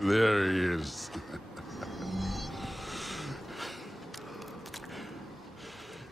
There he is.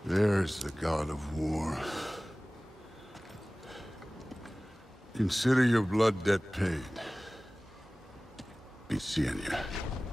There's the god of war. Consider your blood debt paid. Be seeing you.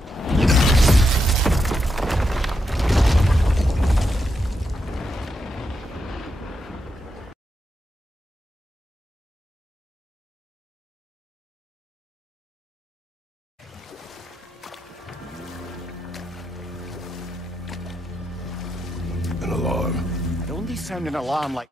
Don't sound an alarm like...